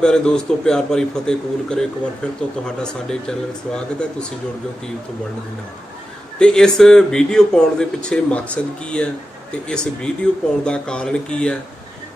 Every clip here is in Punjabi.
ਪਿਆਰੇ ਦੋਸਤੋ, ਪਿਆਰ ਭਰੀ ਫਤਿਹ ਕਬੂਲ ਕਰਿਓ ਇੱਕ ਵਾਰ ਫਿਰ ਤੋਂ ਤੁਹਾਡਾ ਸਾਡੇ ਚੈਨਲ ਵਿੱਚ ਸਵਾਗਤ ਹੈ। ਤੁਸੀਂ ਜੁੜ ਗਏ ਹੋ ਤੀਰ ਤੋਂ ਵਰਲਡ ਦੇ ਨਾਲ। ਤੇ ਇਸ ਵੀਡੀਓ ਪਾਉਣ ਦੇ ਪਿੱਛੇ ਮਕਸਦ ਕੀ ਹੈ? ਤੇ ਇਸ ਵੀਡੀਓ ਪਾਉਣ ਦਾ ਕਾਰਨ ਕੀ ਹੈ?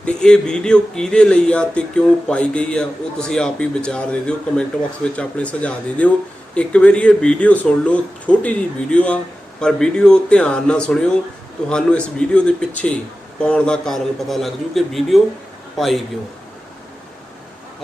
ਤੇ ਇਹ ਵੀਡੀਓ ਕਿਹਦੇ ਲਈ ਆ ਤੇ ਕਿਉਂ ਪਾਈ ਗਈ ਆ? ਉਹ ਤੁਸੀਂ ਆਪ ਹੀ ਵਿਚਾਰ ਦੇ ਦਿਓ। ਕਮੈਂਟ ਬਾਕਸ ਵਿੱਚ ਆਪਣੇ ਸੁਝਾਅ ਦੇ ਦਿਓ। ਇੱਕ ਵਾਰੀ ਇਹ ਵੀਡੀਓ ਸੁਣ ਲਓ। ਛੋਟੀ ਜੀ ਵੀਡੀਓ ਆ, ਪਰ ਵੀਡੀਓ ਧਿਆਨ ਨਾਲ ਸੁਣਿਓ। ਤੁਹਾਨੂੰ ਇਸ ਵੀਡੀਓ ਦੇ ਪਿੱਛੇ ਪਾਉਣ ਦਾ ਕਾਰਨ ਪਤਾ ਲੱਗ ਜੂ ਕਿ ਵੀਡੀਓ ਪਾਈ ਕਿਉਂ।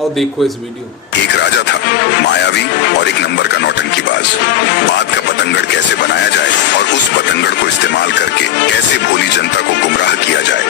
आओ देखो इस वीडियो। एक राजा था, मायावी, और एक नंबर का नौटंकी बाज बात का पतंगड़ कैसे बनाया जाए और उस पतंगड़ को इस्तेमाल करके कैसे भोली जनता को गुमराह किया जाए।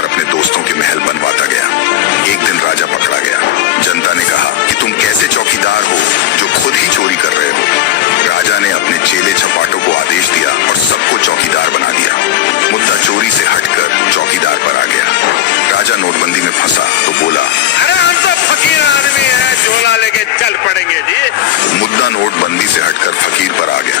नोटबंदी से हटकर फकीर पर आ गया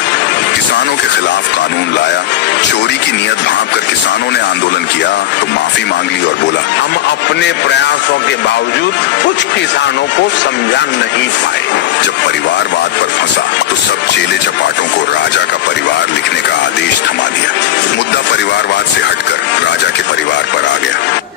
किसानों के खिलाफ कानून लाया चोरी की नीयत भांप कर किसानों ने आंदोलन किया तो माफी मांग ली और बोला हम अपने प्रयासों के बावजूद कुछ किसानों को समझा नहीं पाए जब परिवारवाद पर फंसा तो सब चेले चपाटों को राजा का परिवार लिखने का आदेश थमा दिया मुद्दा परिवारवाद से हटकर राजा के परिवार पर आ गया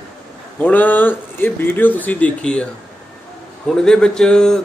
ਹੁਣ ਇਹ ਵੀਡੀਓ ਤੁਸੀਂ ਦੇਖੀ ਆ ਹੁਣ ਇਹਦੇ ਵਿੱਚ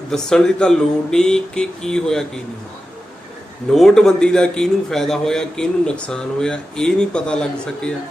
ਦੱਸਣ ਦੀ ਤਾਂ ਲੋੜ ਨਹੀਂ ਕਿ ਕੀ ਹੋਇਆ, ਕੀ ਨਹੀਂ ਨੋਟਬੰਦੀ ਦਾ ਕਿਹਨੂੰ ਫਾਇਦਾ ਹੋਇਆ, ਕਿਹਨੂੰ ਨੁਕਸਾਨ ਹੋਇਆ, ਇਹ ਨਹੀਂ ਪਤਾ ਲੱਗ ਸਕਿਆ।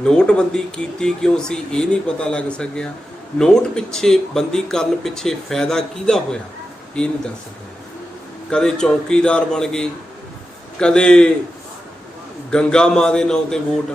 ਨੋਟਬੰਦੀ ਕੀਤੀ ਕਿਉਂ ਸੀ, ਇਹ ਨਹੀਂ ਪਤਾ ਲੱਗ ਸਕਿਆ। ਨੋਟ ਪਿੱਛੇ, ਬੰਦੀ ਕਰਨ ਪਿੱਛੇ ਫਾਇਦਾ ਕਿਹਦਾ ਹੋਇਆ, ਇਹ ਨਹੀਂ ਦੱਸ ਸਕਿਆ। ਕਦੇ ਚੌਕੀਦਾਰ ਬਣ ਗਏ, ਕਦੇ ਗੰਗਾ ਮਾਂ ਦੇ ਨਾਂ ਤੇ ਵੋਟ,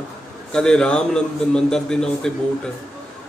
ਕਦੇ ਰਾਮ ਨੰਦ ਮੰਦਰ ਦੇ ਨਾਂ ਤੇ ਵੋਟ,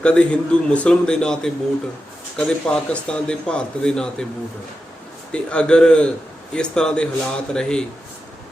ਕਦੇ ਹਿੰਦੂ ਮੁਸਲਮ ਦੇ ਨਾਂ ਤੇ ਵੋਟ। ਕਦੇ ਪਾਕਿਸਤਾਨ ਦੇ ਭਾਰਤ ਦੇ ਨਾਂ ਤੇ ਵੋਟ ਤੇ ਅਗਰ ਇਸ ਤਰ੍ਹਾਂ ਦੇ ਹਾਲਾਤ ਰਹੇ,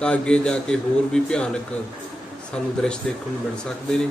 ਤਾਂ ਅੱਗੇ ਜਾ ਕੇ ਹੋਰ ਵੀ ਭਿਆਨਕ ਸਾਨੂੰ ਦ੍ਰਿਸ਼ ਦੇਖਣ ਨੂੰ ਮਿਲ ਸਕਦੇ ਨੇ।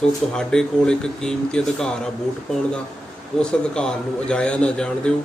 ਸੋ ਤੁਹਾਡੇ ਕੋਲ ਇੱਕ ਕੀਮਤੀ ਅਧਿਕਾਰ ਆ ਵੋਟ ਪਾਉਣ ਦਾ। ਉਸ ਅਧਿਕਾਰ ਨੂੰ ਅਜਾਇਆ ਨਾ ਜਾਣ ਦਿਓ।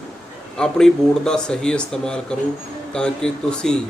ਆਪਣੀ ਵੋਟ ਦਾ ਸਹੀ ਇਸਤੇਮਾਲ ਕਰੋ ਤਾਂ ਕਿ ਤੁਸੀਂ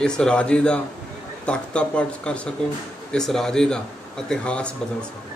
ਇਸ ਰਾਜੇ ਦਾ ਤਖਤਾ ਪਾਠ ਕਰ ਸਕੋ, ਇਸ ਰਾਜੇ ਦਾ ਇਤਿਹਾਸ ਬਦਲ ਸਕੋ।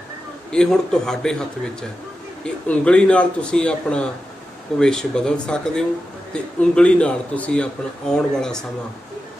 ਇਹ ਹੁਣ ਤੁਹਾਡੇ ਹੱਥ ਵਿੱਚ ਹੈ। ਇਹ ਉਂਗਲੀ ਨਾਲ ਤੁਸੀਂ ਆਪਣਾ ਭਵਿੱਖ ਬਦਲ ਸਕਦੇ ਹੋ ਤੇ ਉਂਗਲੀ ਨਾਲ ਤੁਸੀਂ ਆਪਣਾ ਆਉਣ ਵਾਲਾ ਸਮਾਂ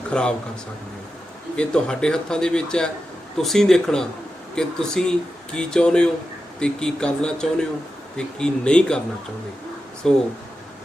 ਖਰਾਬ ਕਰ ਸਕਦੇ ਹੋ। ਇਹ ਤੁਹਾਡੇ ਹੱਥਾਂ ਦੇ ਵਿੱਚ ਹੈ। ਤੁਸੀਂ ਦੇਖਣਾ ਕਿ ਤੁਸੀਂ ਕੀ ਚਾਹੁੰਦੇ ਹੋ ਤੇ ਕੀ ਕਰਨਾ ਚਾਹੁੰਦੇ ਹੋ ਤੇ ਕੀ ਨਹੀਂ ਕਰਨਾ ਚਾਹੁੰਦੇ। ਸੋ,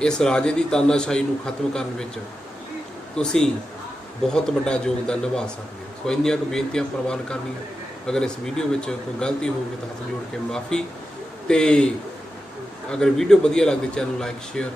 ਇਸ ਰਾਜੇ ਦੀ ਤਾਨਾਸ਼ਾਹੀ ਨੂੰ ਖਤਮ ਕਰਨ ਵਿੱਚ ਤੁਸੀਂ ਬਹੁਤ ਵੱਡਾ ਯੋਗਦਾਨ ਨਿਭਾ ਸਕਦੇ ਹੋ। ਸੋ, ਇੰਨੀਆਂ ਕੁ ਬੇਨਤੀਆਂ ਪ੍ਰਵਾਨ ਕਰਨੀਆਂ। ਅਗਰ ਇਸ ਵੀਡੀਓ ਵਿੱਚ ਕੋਈ ਗਲਤੀ ਹੋਵੇ ਤਾਂ ਹੱਥ ਜੋੜ ਕੇ ਮਾਫੀ ਤੇ ਅਗਰ ਵੀਡੀਓ ਵਧੀਆ ਲੱਗਦੀ ਚੈਨਲ ਲਾਈਕ ਸ਼ੇਅਰ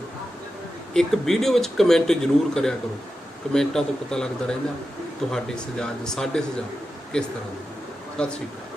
ਇੱਕ ਵੀਡੀਓ ਵਿੱਚ ਕਮੈਂਟ ਜ਼ਰੂਰ ਕਰਿਆ ਕਰੋ। ਕਮੈਂਟਾਂ ਤੋਂ ਪਤਾ ਲੱਗਦਾ ਰਹਿੰਦਾ ਤੁਹਾਡੇ ਸੁਝਾਅ ਜਾਂ ਸਾਡੇ ਸੁਝਾਅ ਕਿਸ ਤਰ੍ਹਾਂ ਦੇ। ਸਤਿ ਸ਼੍ਰੀ ਅਕਾਲ।